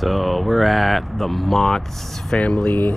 So we're at the Mott's family.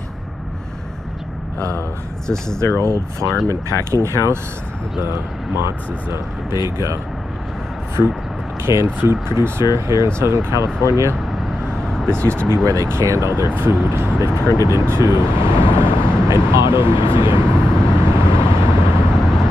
Uh, this is their old farm and packing house. The Mott's is a big uh, fruit canned food producer here in Southern California. This used to be where they canned all their food. They've turned it into an auto museum.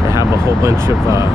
They have a whole bunch of uh,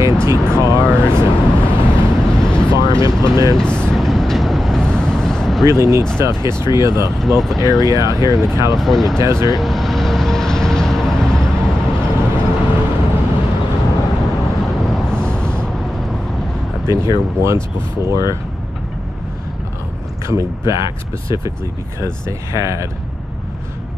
antique cars and farm implements really neat stuff. History of the local area out here in the California desert. I've been here once before um, coming back specifically because they had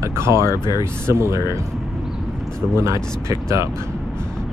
a car very similar to the one I just picked up.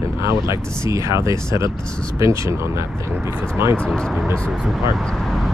And I would like to see how they set up the suspension on that thing because mine seems to be missing some parts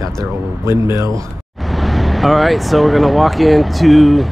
got their old windmill. All right, so we're gonna walk into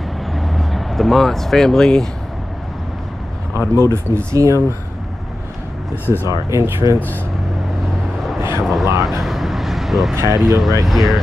the Mott's Family Automotive Museum. This is our entrance. They have a lot, little patio right here.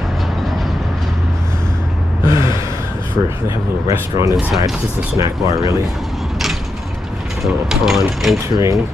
For they have a little restaurant inside. It's just a snack bar, really. So upon entering,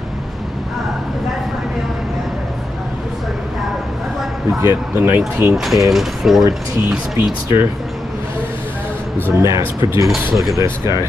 we get the 1910 Ford T Speedster. It was a mass produced. Look at this guy.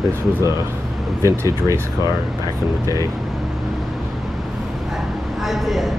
This was a vintage race car back in the day. I, I did.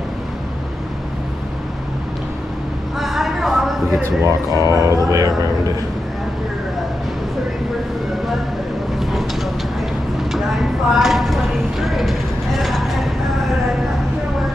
I, I know. We get to walk all the way around it. After uh, the 31st of the month, but it was nine five twenty three, and I, and, uh, and I, you know what?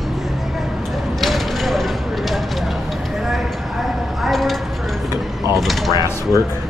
It just- they got- they really screwed up down there. And I, I, I worked for a city. All the brass work.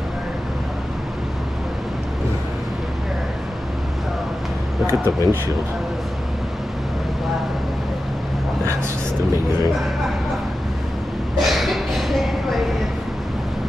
Look at the windshield. That's just amazing. Anyway, it's,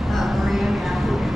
uh, Maria Matthews,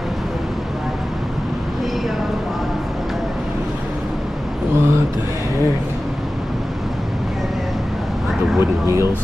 P.O. Box What the heck? The wooden wheels.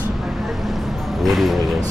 Wooden wheels.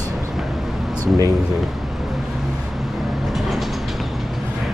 It's amazing.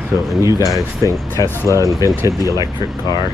So, and you guys think Tesla invented the electric car?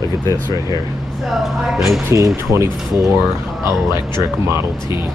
Look at this right here. 1924 electric Model T.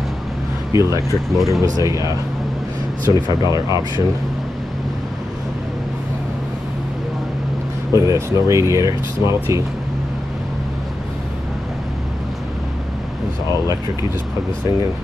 The electric motor was a uh, $75 option. Look at this, no radiator, just a Model T. It's all electric, you just plug this thing in.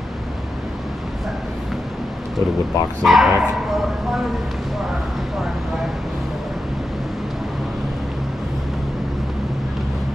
Little wood box in the back.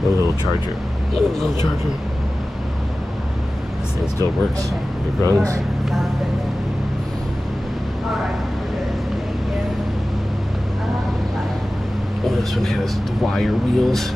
A little charger. A little charger. This thing still works. It runs. Oh, this one has the wire wheels.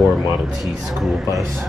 Model T school bus.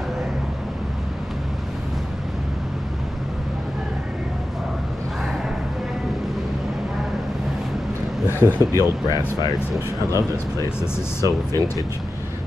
the old brass fire extinguisher. I love this place. This is so vintage.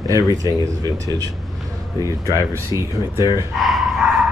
Everything is vintage. Your driver's seat right there.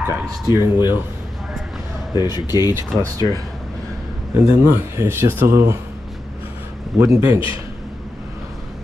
Got your steering wheel. There's your gauge cluster. And then look, it's just a little wooden bench.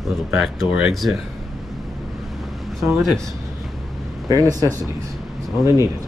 Little back door exit. That's all it is. Bare necessities. That's all they needed.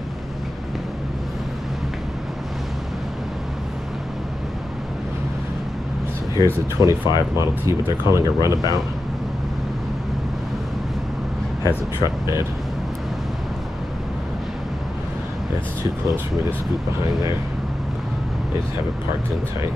So here's the 25 Model T, what they're calling a runabout. Has a truck bed. That's too close for me to scoot behind there. They just have it parked in tight.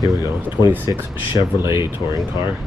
Here we go. 26 Chevrolet touring car.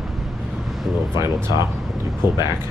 A little vinyl top. You pull back.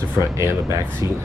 The front and the back seat.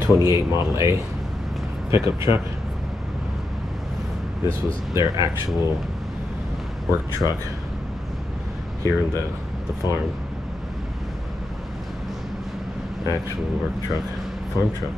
Twenty-eight Model A pickup truck. This was their actual work truck here in the, the farm. Actual work truck, farm truck.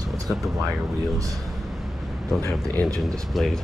So it's got the wire wheels. Don't have the engine displayed.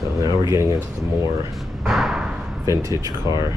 So now we're getting into the more vintage car.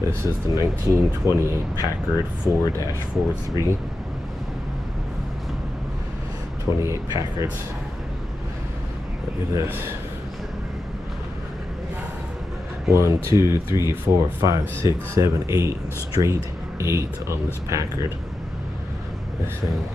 This is the 1928 Packard 4-43. 28 Packards. Look at this. One, two, three, four, five, six, seven, eight. Straight eight on this Packard. This thing.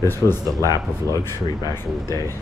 This was the lap of luxury back in the day.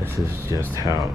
This is just how.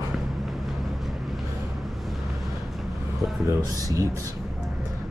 Look at those seats.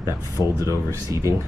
That folded over seating.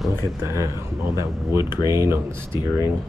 Look at that. All that wood grain on the steering.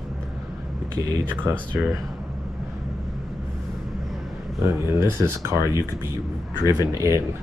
The gauge cluster. And this is car you could be driven in.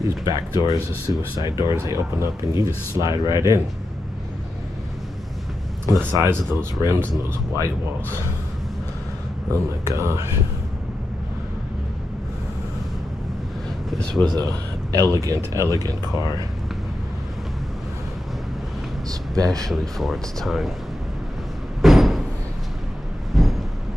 These back doors, the suicide doors, they open up and you just slide right in. The size of those rims and those white walls. Oh my gosh. This was a elegant, elegant car. Especially for its time.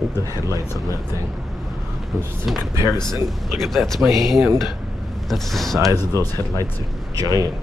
Look at the headlights on that thing. Just in comparison, look at that's my hand. That's the size of those headlights. They're giant.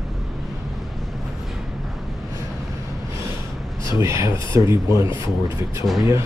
So we have a 31 Ford Victoria.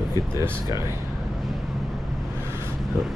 Look at this guy.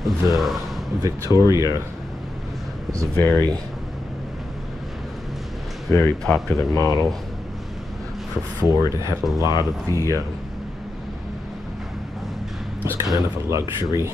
The Victoria is a very, very popular model for Ford. It had a lot of the, uh, it was kind of a luxury.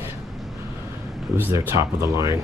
It was their top of the line.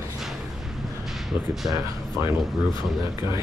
Look at that vinyl roof on that guy.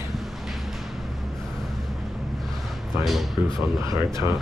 Vinyl roof on the hardtop.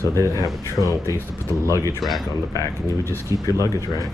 So they didn't have a trunk. They used to put the luggage rack on the back and you would just keep your luggage rack.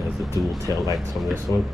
It has the dual tail lights on this one.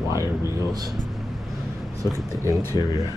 Wire wheels. Let's look at the interior.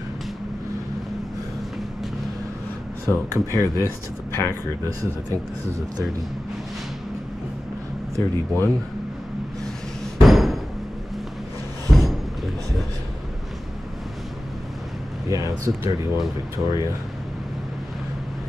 So compare this to the Packard. This is, I think this is a 30, 31. What is this? Yeah, it's a 31 Victoria.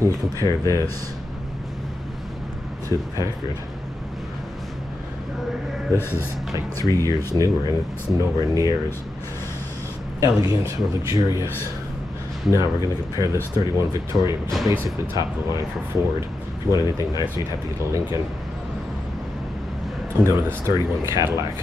And you compare this to the Packard. This is like three years newer and it's nowhere near as elegant or luxurious. Now we're going to compare this 31 Victoria, which is basically top of the line for Ford. If you want anything nicer, you'd have to get a Lincoln. And go to this 31 Cadillac.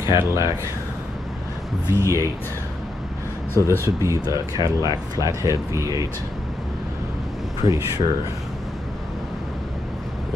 Cadillac V8. So this would be the Cadillac Flathead V8. I'm pretty sure.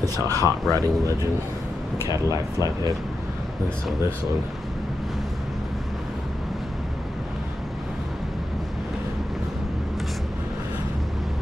It's a hot rodding legend. Cadillac Flathead. I saw this one.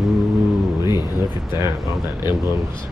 Ooh, look at that. All that emblems.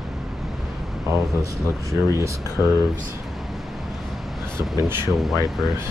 All those luxurious curves. Some windshield wipers.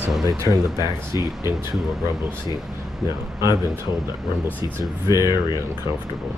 So they turned the back seat into a rumble seat. Now, I've been told that rumble seats are very uncomfortable,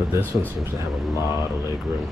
but this one seems to have a lot of leg room.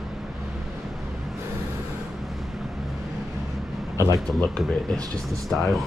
I like the look of it, it's just the style.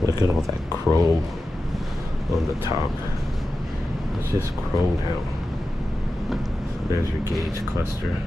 Look at all that chrome on the top. It's just chromed out. There's your gauge cluster.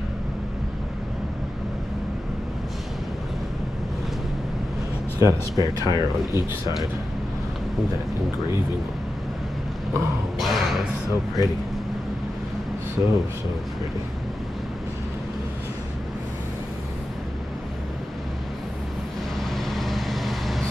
It's got a spare tire on each side. Look at that engraving. Oh wow, that's so pretty. So, so pretty.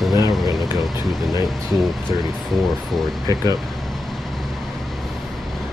So now we're going to go to the 1934 Ford pickup.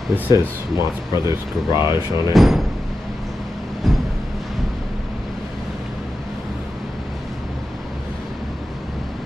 It says Moss Brothers Garage on it.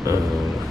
Uh,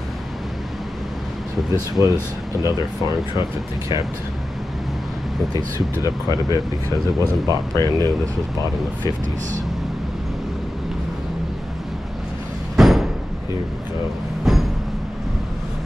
so this was another farm truck that they kept. I think they souped it up quite a bit because it wasn't bought brand new. This was bought in the 50s. Here we go.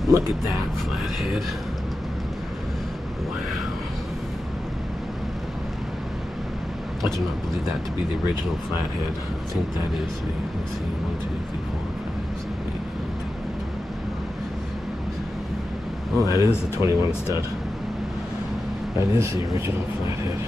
Look at that flathead. Wow. I do not believe that to be the original flathead. I think that is. Let's see. One, two, three, four, five, six, eight, nine, ten. Oh, that is the 21 stud. That is the original flathead.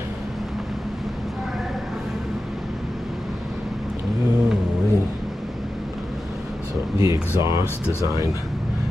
Oh, so the exhaust design,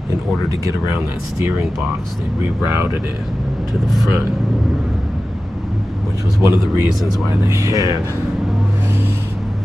in order to get around that steering box, they rerouted it to the front, which was one of the reasons why they had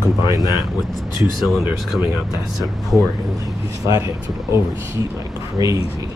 combined that with the two cylinders coming out that center port, and like, these flatheads would overheat like crazy.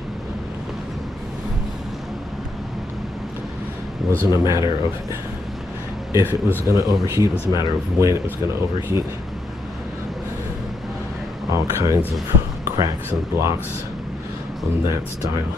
It wasn't a matter of if it was going to overheat, it was a matter of when it was going to overheat. All kinds of cracks and blocks on that style.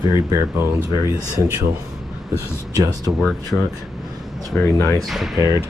Very bare bones, very essential. This was just a work truck. It's very nice compared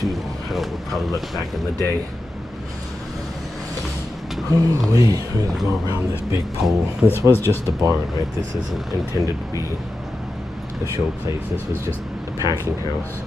to how it would probably look back in the day. Oh, we're gonna go around this big pole. This was just a barn, right? This isn't intended to be a show place. This was just a packing house.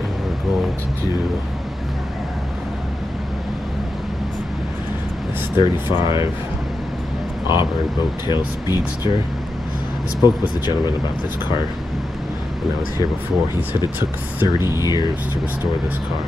And we're going to do this 35 Auburn Boattail Speedster. I spoke with a gentleman about this car when I was here before. He said it took 30 years to restore this car.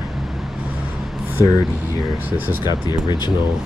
30 years. This has got the original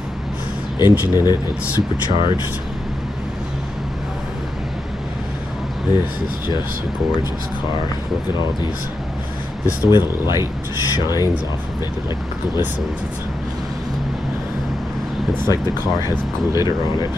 engine in it. It's supercharged. This is just a gorgeous car. Look at all these. Just the way the light just shines off of it. It like glistens. It's, it's like the car has glitter on it.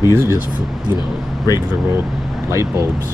We usually just, you know, regular old light bulbs.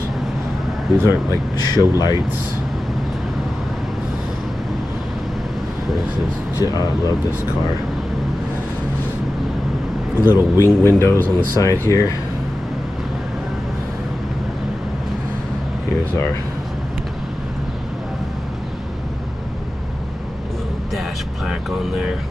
These aren't like show lights. This is, oh, I love this car. Little wing windows on the side here. Here's our little dash plaque on there.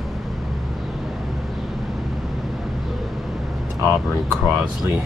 Auburn Crosley.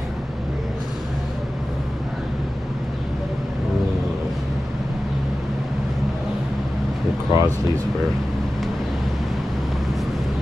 Crosleys were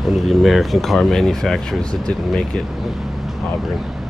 one of the American car manufacturers that didn't make it. Auburn.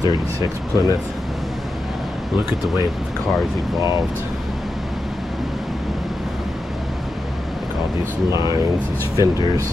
36 Plymouth. Look at the way the car's evolved. Look at all these lines, these fenders,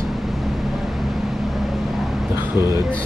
the hoods.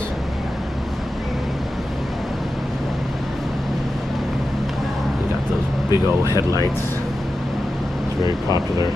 You got those big old headlights. It's very popular.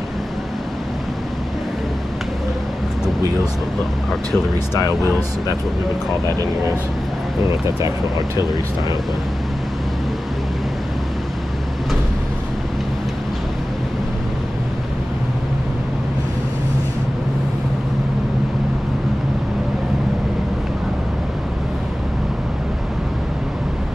The wheels, the, the artillery style wheels, so that's what we would call that anyways. I don't know if that's actual artillery style, but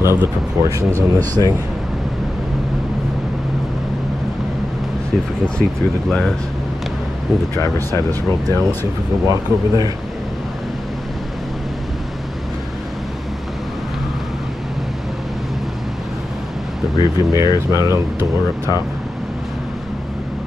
Love the proportions on this thing. See if we can see through the glass. I think the driver's side is rolled down. Let's see if we can walk over there. Rearview mirror is mounted on the door up top.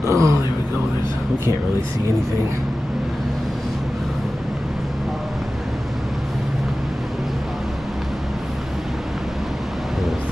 Oh, there we go. There's, we can't really see anything.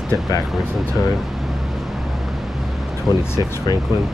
Step backwards in time. 26 Franklin.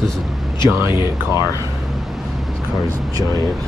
This is a giant car. This car is giant.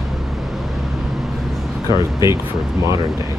This car is big for modern day.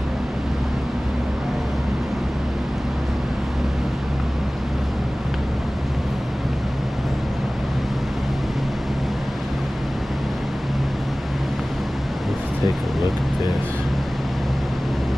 Let's take a look at this.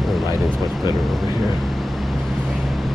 The lighting's much better over here.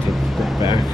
Take a step back.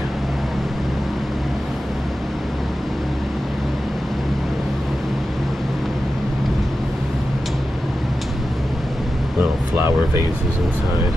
Little flower vases inside.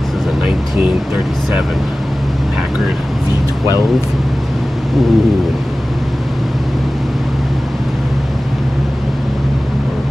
This is a 1937 Packard V12. Ooh.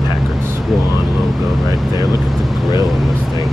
Packard Swan logo right there. Look at the grill on this thing.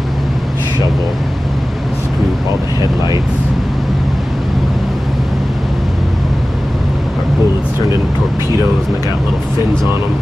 Shovel. Scoop, all the headlights. Our bullets turned into torpedoes and they got little fins on them.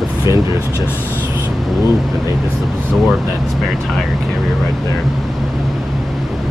The fenders just swoop and they just absorb that spare tire carrier right there.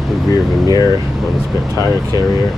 The rear view mirror on the spare tire carrier.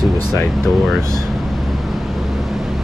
Suicide doors.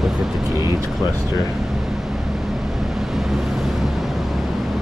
Look at the gauge cluster.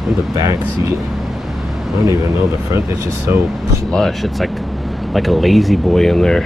And the back seat. I don't even know the front. It's just so plush. It's like like a La-Z-Boy in there.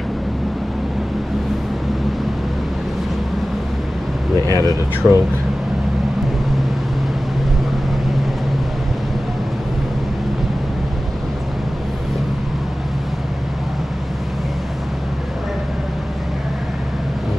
They added a trunk.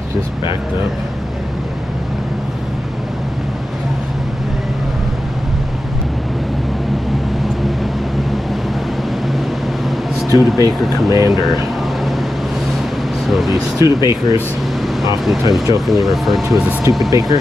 It's just backed up. Studebaker Commander. So the Studebakers, oftentimes jokingly referred to as a stupid baker.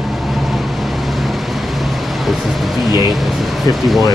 This is the V8, this is 51.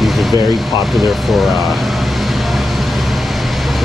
These are very popular for, uh,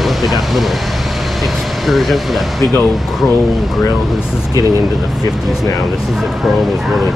look, they got little excursion for that big old chrome grill. This is getting into the 50s now. This is the chrome is really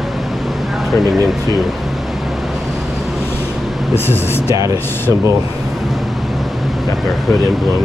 turning into this is a status symbol. Got their hood emblem.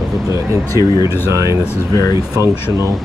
Look at the interior design. This is very functional.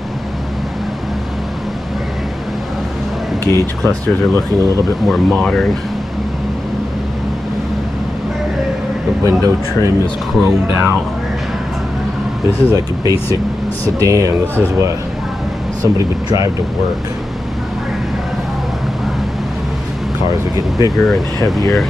Gauge clusters are looking a little bit more modern. The window trim is chromed out. This is like a basic sedan. This is what somebody would drive to work. Cars are getting bigger and heavier.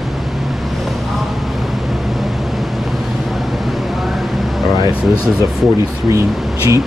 Alright, so this is a 43 Jeep.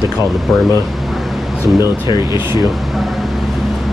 They call the Burma. It's a military issue.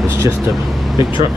It's just a big truck.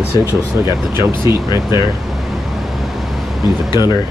Essential. So they got the jump seat right there. Be the gunner.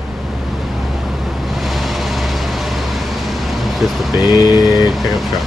just a big pickup truck.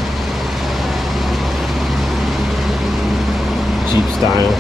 Jeep style.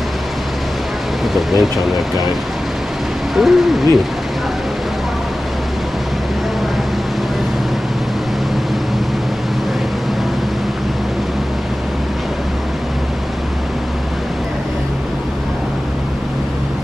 Look a winch on that guy. Ooh wee.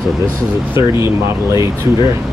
So this is a 30 Model A Tudor.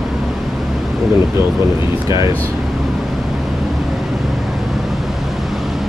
We're gonna build one of these guys.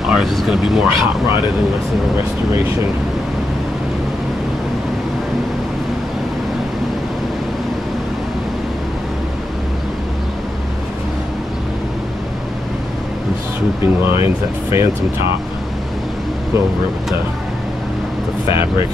Ours is to be more hot rodded and less of a restoration. The swooping lines, that phantom top. Go over it with the, the fabric.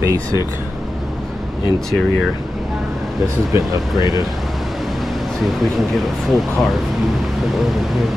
Basic interior This has been upgraded. See if we can get a full car view from over here.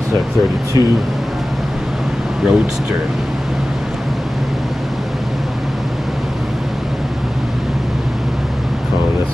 It's a 32 Roadster.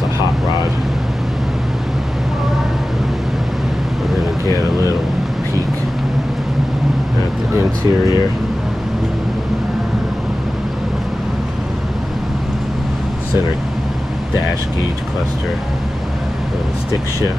A hot rod. We're gonna get a little peek at the interior. Center dash gauge cluster. Little stick shift.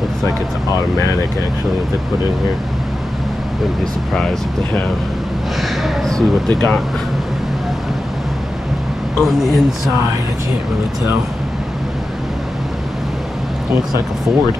Looks like it's automatic actually that they put in here. Wouldn't be surprised if they have. See what they got on the inside. I can't really tell. Looks like a Ford.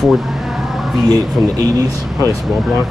Ford V8 from the 80s, probably a small block.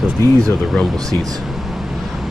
So these are the rumble seats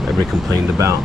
everybody complained about.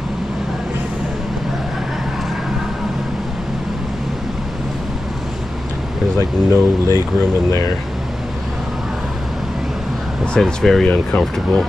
There's like no leg room in there. I said it's very uncomfortable.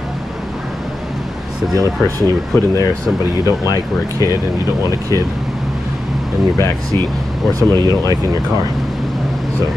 So the only person you would put in there is somebody you don't like or a kid and you don't want a kid in your back seat or somebody you don't like in your car. So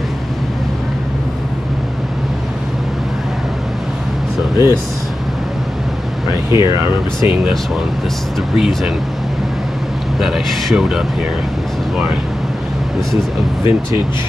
So this right here, I remember seeing this one. This is the reason that I showed up here. This is why. This is a vintage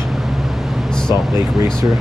Salt Lake Racer.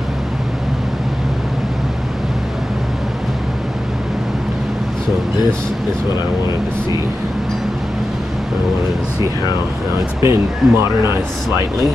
So this is what I wanted to see. I wanted to see how now it's been modernized slightly,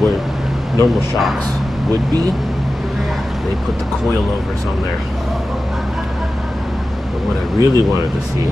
where normal shocks would be. They put the coilovers on there. But what I really wanted to see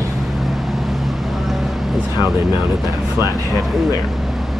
is how they mounted that flat head in there.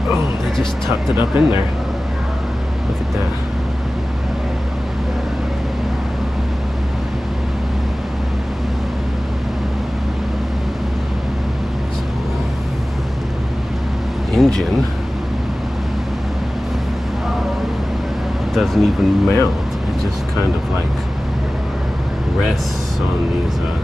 Oh, they just tucked it up in there. Look at that. Engine doesn't even mount. It just kind of like rests on these uh,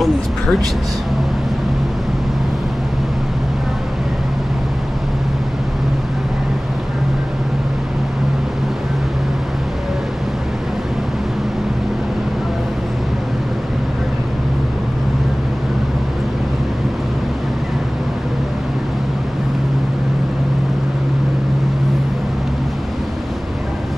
on these perches.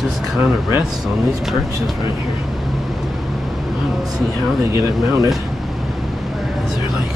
just kind of rests on these perches right here. I don't see how they get it mounted. Is there like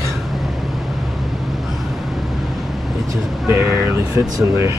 it just barely fits in there.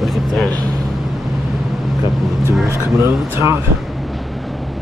Look at that. A couple of doors coming out of the top.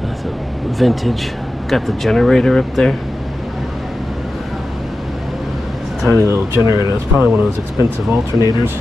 That's a vintage. Got the generator up there. Tiny little generator. It's probably one of those expensive alternators.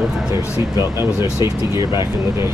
Look at their seatbelt. That was their safety gear back in the day.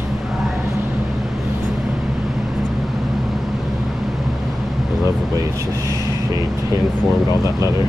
I love the way it's just shaped, hand formed, all that leather,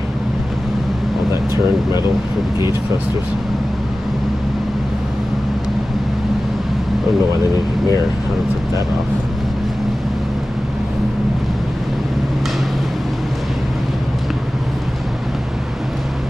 all that turned metal for the gauge clusters. I don't know why they need a mirror. I don't took that off.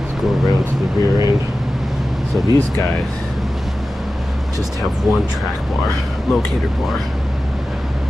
Let's go around to the rear end. So these guys just have one track bar, locator bar.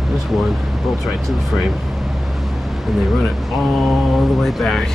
There's one, bolts right to the frame. And they run it all the way back.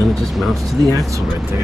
And it just mounts to the axle right there.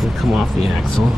They come off the axle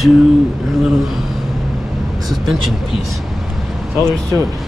to a little suspension piece. That's all there is to it.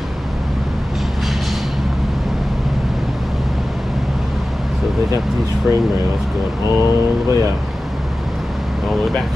They got these frame rails going all the way up, all the way back.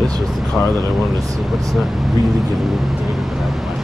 This was the car that I wanted to see, but it's not really giving me the data that I want.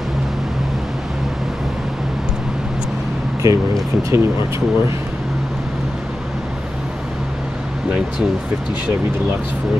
Okay, we're going to continue our tour. 1950 Chevy Deluxe four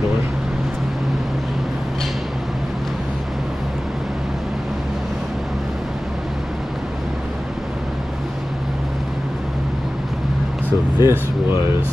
this was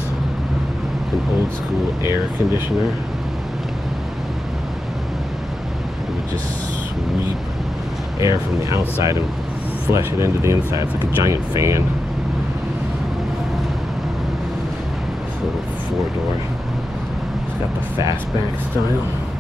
an old school air conditioner. You would just sweep air from the outside and flush it into the inside. It's like a giant fan. This little four door. It's got the fastback style.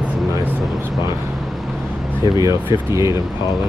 It's a nice little spot. Go, 58 Impala.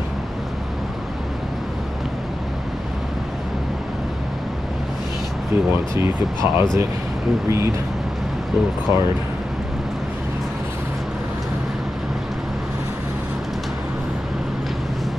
If you want to, you could pause it and read a little card.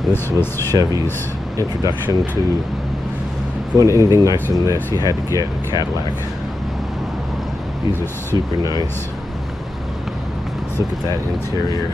This was Chevy's introduction to going to anything nicer than this. You had to get a Cadillac. These are super nice. Let's look at that interior.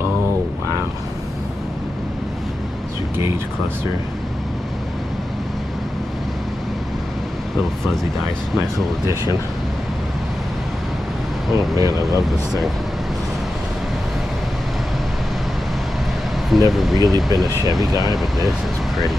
Oh, wow. It's your gauge cluster. Little fuzzy dice. Nice little addition. Oh man, I love this thing. Never really been a Chevy guy, but this is pretty.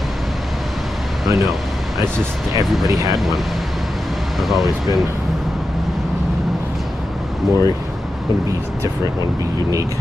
I know. It's just everybody had one. I've always been more want to be different, want to be unique.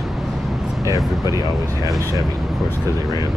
Everybody always had a Chevy, of course, because they ran.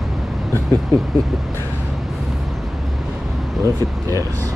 look at this.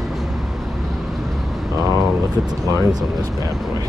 Oh, look at the lines on this bad boy.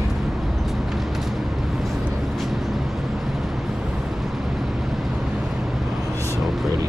So pretty.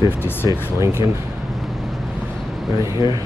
56 Lincoln right here.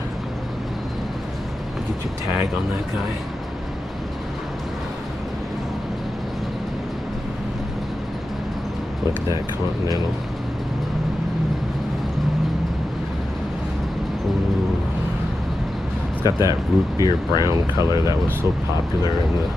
Get your tag on that guy. Look at that Continental. Ooh. It's got that root beer brown color that was so popular in the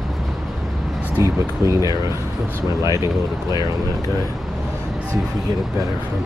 Steve McQueen era. That's my lighting, a little glare on that guy. See if we get it better from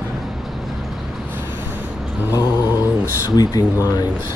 long sweeping lines.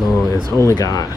No, it's only got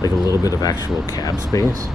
like a little bit of actual cab space.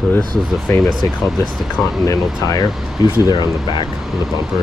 So this is the famous, they called this the Continental tire. Usually they're on the back of the bumper,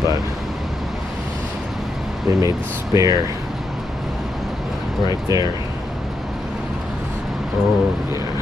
but they made the spare right there. Oh yeah.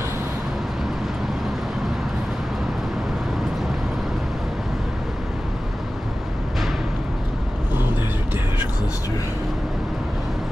Oh, there's your dash cluster.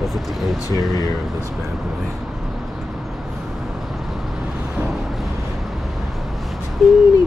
Look at the interior of this bad boy.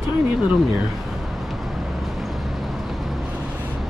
Tiny little mirror.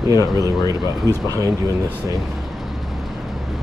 You're not really worried about who's behind you in this thing.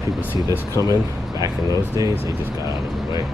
People see this coming. Back in those days, they just got out of the way.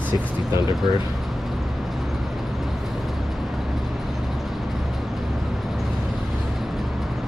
60 Thunderbird.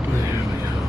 There we go.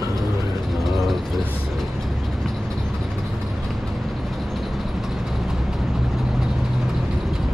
I love this thing.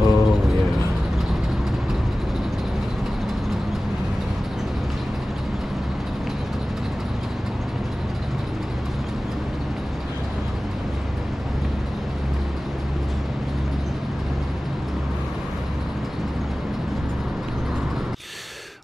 Oh yeah.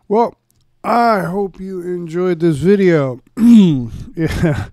Well, I hope you enjoyed this video. yeah,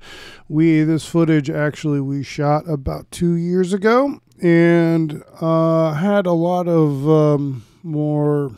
we this footage actually we shot about two years ago, and uh, had a lot of um, more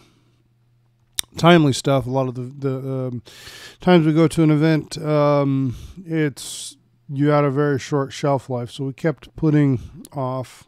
timely stuff. A lot of the, the um, times we go to an event, um, it's you had a very short shelf life, so we kept putting off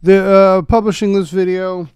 the uh, publishing this video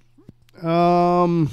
um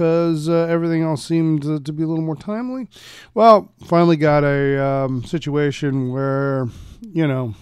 because uh, everything else seemed to, to be a little more timely. Well finally got a um, situation where you know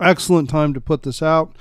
excellent time to put this out.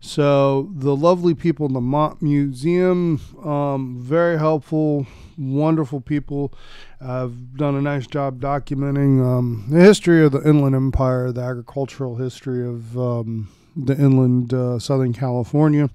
So the lovely people in the Motte Museum, um, very helpful, wonderful people, have done a nice job documenting um, the history of the Inland Empire, the agricultural history of um, the inland uh, Southern California,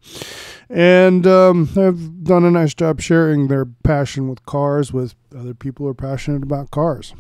and um, have done a nice job sharing their passion with cars with other people who are passionate about cars.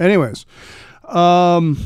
Anyways, um,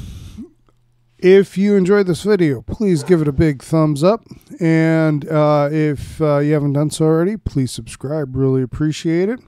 if you enjoyed this video, please give it a big thumbs up. And uh, if uh, you haven't done so already, please subscribe. Really appreciate it.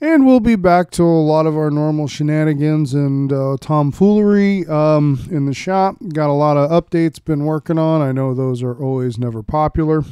And we'll be back to a lot of our normal shenanigans and uh, tomfoolery um, in the shop. Got a lot of updates been working on. I know those are always never popular.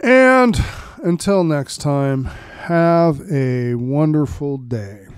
And until next time, have a wonderful day.